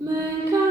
My God.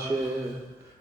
Szukacie,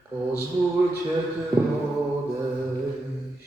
pozwólcie tym odejść.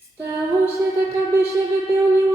Stało się tak, aby się wypełniło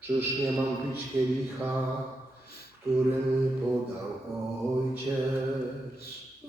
Czyż nie mam pić kielicha, który mi podał ojciec?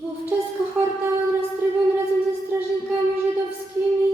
Wówczas kohorta oraz trybun razem ze strażnikami żydowskimi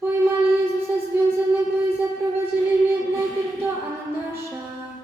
pojmali Jezusa związanego i zaprowadzili mnie najpierw do Annasza.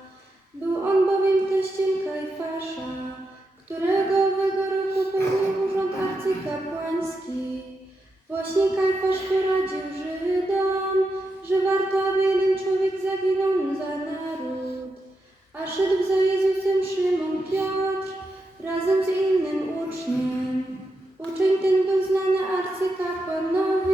Był on bowiem teściem Kajfasza, którego owego roku pełnił urząd arcykapłański. Właśnie Kajfasz poradził Żydom, że warto, aby jeden człowiek zaginął za naród. A szedł za Jezusem Szymon Piotr razem z innym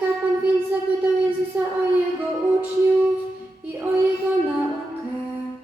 Arcykapłan więc zapytał Jezusa o jego uczniów i o jego naukę.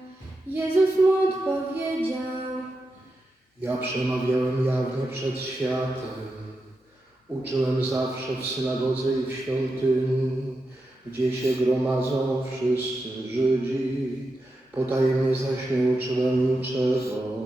Jezus mu odpowiedział. Ja przemawiałem jawnie przed światem. Uczyłem zawsze w synagodze i w świątyni, gdzie się gromadzą wszyscy Żydzi. Potajemnie zaś nie uczyłem niczego.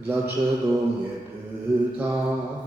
Dlaczego mnie pytasz?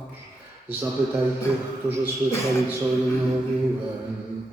Zapytaj tych, którzy słyszeli, co im mówiłem.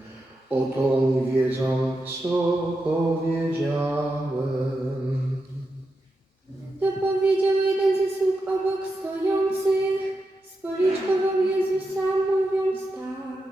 Oto oni wiedzą, co powiedziałem. To powiedział jeden ze sług obok stojących, spoliczkował Jezusa, mówiąc tak.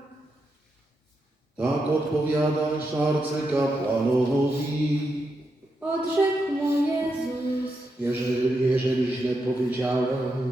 Tak odpowiadasz arcykapłanowi. Odrzekł mu Jezus. Jeżeli, jeżeli źle powiedziałem,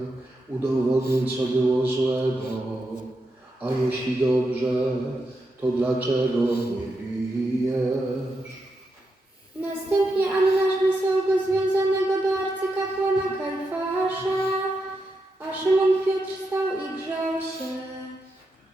udowodnij, co było złego. A jeśli dobrze, to dlaczego mnie bijesz? Następnie Annasz wysłał go związanego do arcykapłana Kajfasza, a Szymon Piotr stał i grzał się.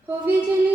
Powiedzieli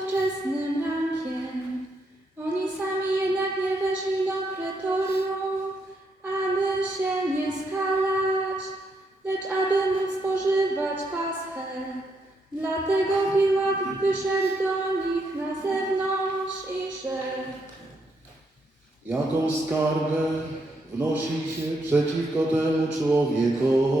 przeciwko temu człowiekowi?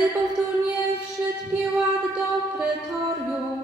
Wtedy powtórnie wszedł Piłat do pretorium,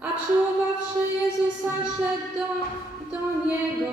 a przyłowawszy Jezusa szedł do, do niego.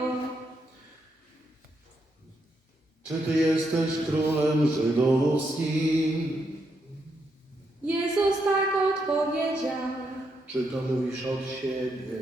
Czy Ty jesteś królem żydowskim? Jezus tak odpowiedział. Czy to mówisz od siebie,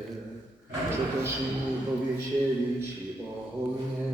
czy też inni powiedzieli ci o mnie?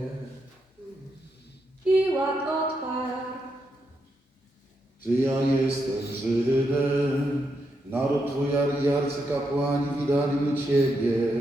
Czy ja jestem Żydem? Naród Twój i arcykapłani widali mi Ciebie,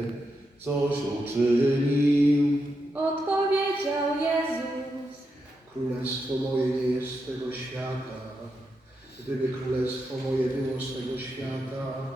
coś uczynił. Odpowiedział Jezus. Królestwo moje nie jest z tego świata. Gdyby królestwo moje było z tego świata,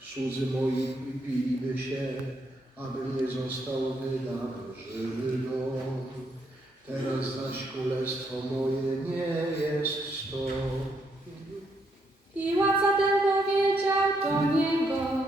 słudzy moi piliby się, abym nie został wydany Żydom. Teraz zaś królestwo moje nie jest stąd. Piłat zatem powiedział do niego.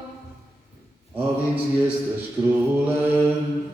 A więc jesteś królem.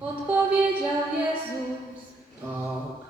Odpowiedział Jezus. Tak,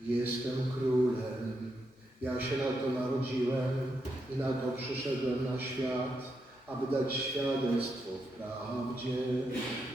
jestem królem. Ja się na to narodziłem i na to przyszedłem na świat, aby dać świadectwo w prawdzie.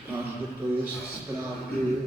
Każdy, kto jest z prawdy,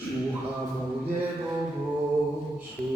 słucha mojego głosu.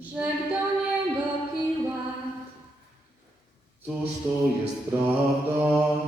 Rzekł do niego Piłat. Cóż to jest prawda?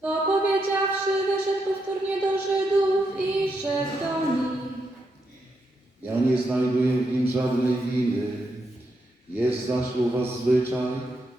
To powiedziawszy, wyszedł powtórnie do Żydów i rzekł do nich. Ja nie znajduję w nim żadnej winy. Jest zaś u was zwyczaj,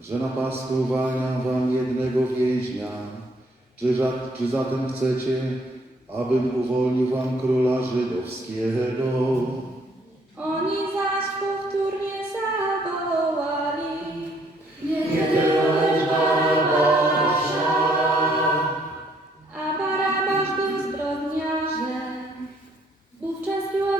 że na uwalniam wam jednego więźnia. Czy, czy zatem chcecie, abym uwolnił wam króla żydowskiego?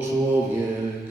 Człowiek.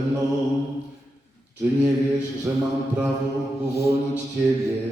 mną. Czy nie wiesz, że mam prawo uwolnić Ciebie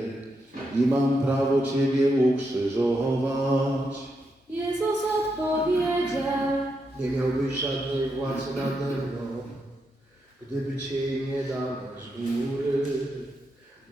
i mam prawo Ciebie ukrzyżować? Jezus odpowiedział. Nie miałbyś żadnej władzy nade mną, gdyby Cię jej nie dano z góry.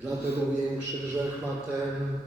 Dlatego większy grzech ma ten,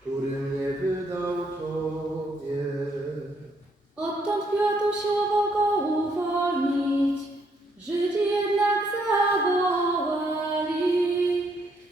który mnie wydał Tobie. Odtąd Piotr usiłował go uwolnić. Żydzi jednak zawołali,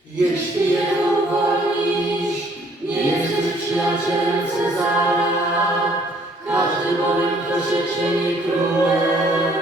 jeśli je uwolnisz, nie jesteś przyjacielem Cezara. Każdy bowiem, kto się czyni królem,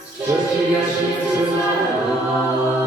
sprzeciwia się Cezarowi.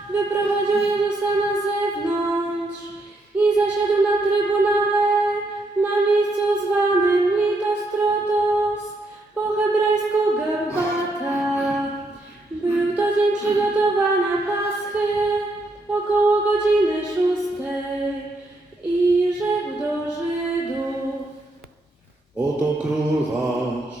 to król wasz.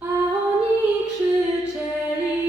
A oni krzyczeli,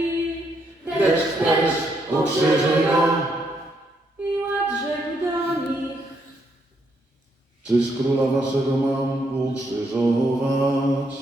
precz, precz, ukrzyżuj nam. Piłat rzekł do nich. Czyż króla waszego mam ukrzyżować?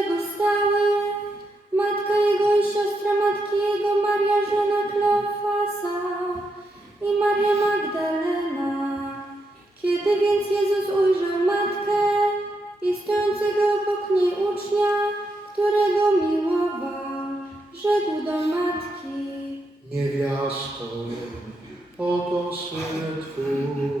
You.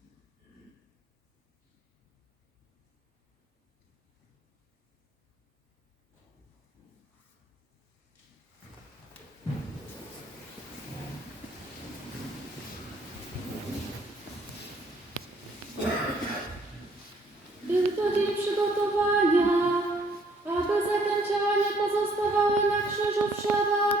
szabat,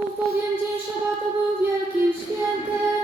ów bowiem dzień szabatu był wielkim świętem.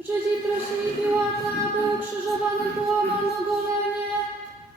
Żydzi prosili Piłata, by ukrzyżowanym połamano golenie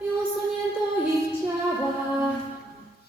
i usunięto ich ciała.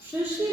Przyszli